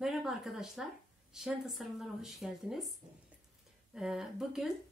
Merhaba arkadaşlar. Şen tasarımlara hoş geldiniz. Ee, bugün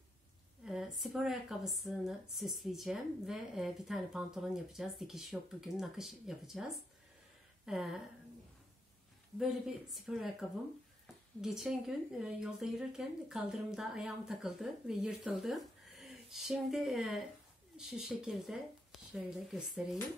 e, spor ayakkabısını süsleyeceğim ve e, bir tane pantolon yapacağız. Dikiş yok bugün, nakış yapacağız. Ee, böyle bir spor ayakkabım. Geçen gün e, yolda yürürken kaldırımda ayağım takıldı ve yırtıldı. Şimdi şu şekilde şöyle göstereyim.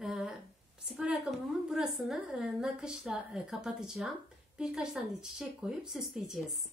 Ee, spor ayakkabımın burasını e, nakışla e, kapatacağım. Birkaç tane çiçek koyup süsleyeceğiz.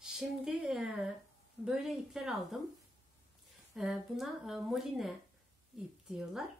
Şimdi e, böyle ipler aldım. Buna moline ip diyorlar.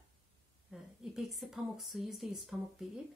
İpeksi pamuksu %100 pamuk bir ip.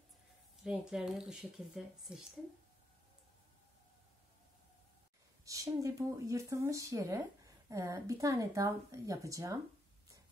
Renklerini bu şekilde seçtim. Şimdi bu yırtılmış yere bir tane dal yapacağım.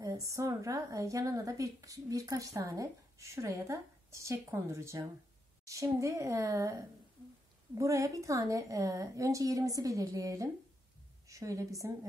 Ee, sonra e, yanına da bir, birkaç tane şuraya da çiçek konduracağım. Şimdi e, buraya bir tane e, önce yerimizi belirleyelim. Şöyle bizim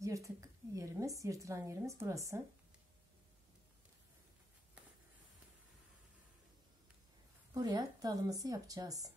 yırtık yerimiz, yırtılan yerimiz burası. Buraya dalımızı yapacağız.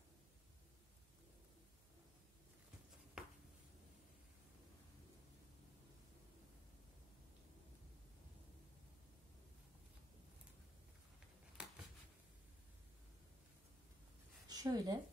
Şöyle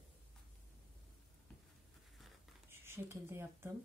şu şekilde yaptım.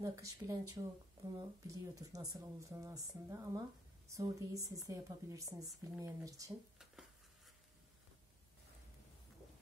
Nakış bilen çoğu bunu biliyordur nasıl olduğunu aslında ama zor değil siz de yapabilirsiniz bilmeyenler için.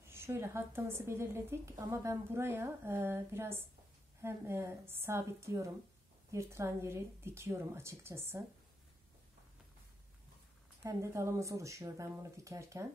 Şöyle hattımızı belirledik ama ben buraya e, biraz hem e, sabitliyorum yırtılan yeri dikiyorum açıkçası. Hem de dalımız oluşuyor ben bunu dikerken.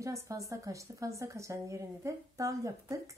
Biraz fazla kaçtı. Fazla kaçan yerini de dal yaptık.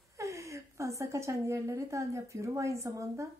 fazla kaçan yerleri dal yapıyorum. Aynı zamanda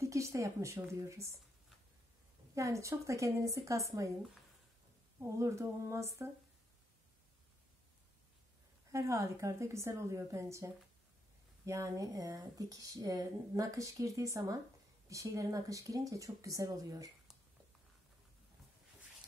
dikiş de yapmış oluyoruz. Yani çok da kendinizi kasmayın. Olur da olmaz da. Her halükarda güzel oluyor bence. Yani e, dikiş, e, nakış girdiği zaman bir şeylerin nakış girince çok güzel oluyor.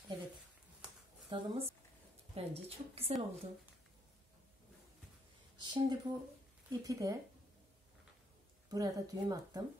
Evet. Dalımız bence çok güzel oldu. Şimdi bu ipi de burada düğüm attım.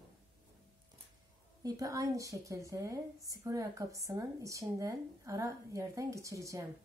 İpi aynı şekilde spor ayakkabısının içinden ara yerden geçireceğim.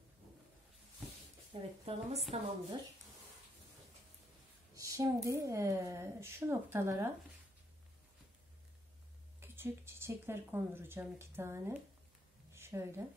Evet dalımız tamamdır. Şimdi e, şu noktalara küçük çiçekler konduracağım iki tane. Şöyle.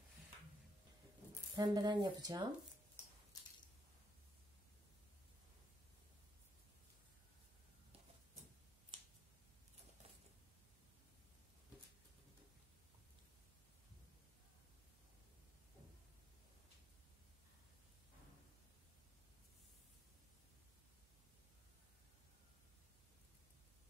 Pembeden yapacağım.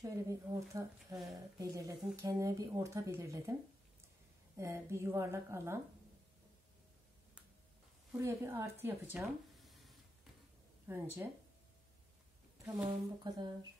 Şöyle bir orta e, belirledim. Kendime bir orta belirledim. E, bir yuvarlak alan. Buraya bir artı yapacağım. Önce. Tamam bu kadar.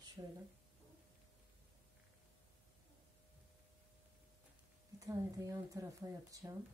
Şöyle. Bir tane de yan tarafa yapacağım.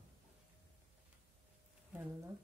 Yanına.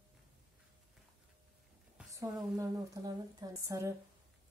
Sonra onların ortalarına bir tane sarı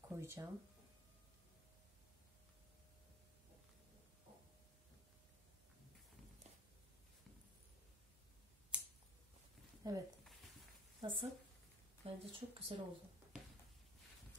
koyacağım. Evet. Nasıl? Bence çok güzel oldu.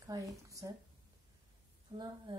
Gayet güzel. Buna e,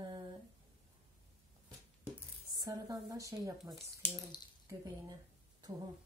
sarıdan da şey yapmak istiyorum. Göbeğine. Tohum.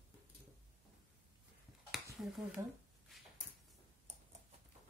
Şimdi buradan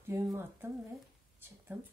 düğümü attım ve çıktım.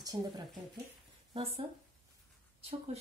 İçinde bıraktım ipi. Nasıl? Çok hoş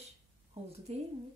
oldu değil mi?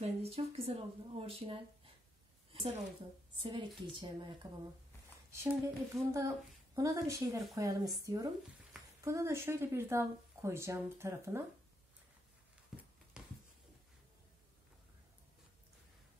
Bence çok güzel oldu. Orijinal. Güzel oldu. Severek giyeceğim ayakkabımı. Şimdi e, bunda buna da bir şeyler koyalım istiyorum. Buna da şöyle bir dal koyacağım bu tarafına.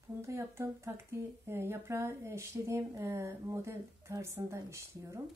Bunda yaptığım taktiği e, yaprağı işlediğim e, model tarzında işliyorum.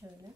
Şöyle.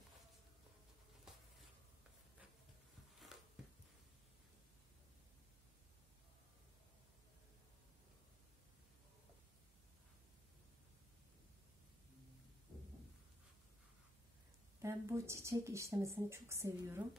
Ben bu çiçek işlemesini çok seviyorum.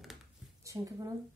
Çünkü bunun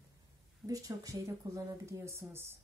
birçok şeyde kullanabiliyorsunuz.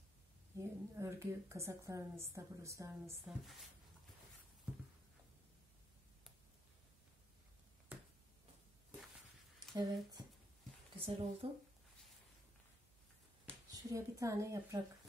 Örgü kazaklarınızda, bluzlarınızda. Evet. Güzel oldu. Şuraya bir tane yaprak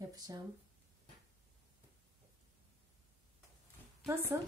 yapacağım. Nasıl?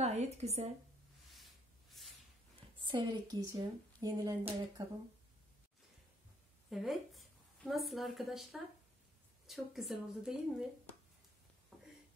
Gayet güzel. Severek giyeceğim. Yenilendi ayakkabım. Evet. Nasıl arkadaşlar? Çok güzel oldu değil mi?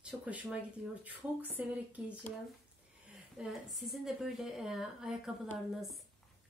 Çok hoşuma gidiyor. Çok severek giyeceğim. Ee, sizin de böyle e, ayakkabılarınız,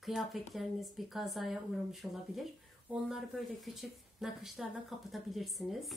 kıyafetleriniz bir kazaya uğramış olabilir. Onları böyle küçük nakışlarla kapatabilirsiniz.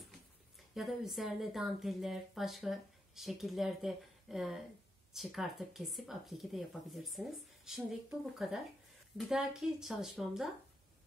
Ya da üzerine danteller, başka şekillerde e, çıkartıp kesip aplike de yapabilirsiniz. Şimdilik bu bu kadar. Bir dahaki çalışmamda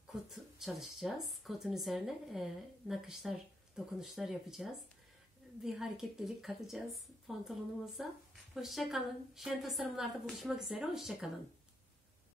kot çalışacağız. Kotun üzerine e, nakışlar, dokunuşlar yapacağız. Bir hareketlilik katacağız pantolonumuza. Hoşçakalın. Şen tasarımlarda buluşmak üzere. Hoşçakalın.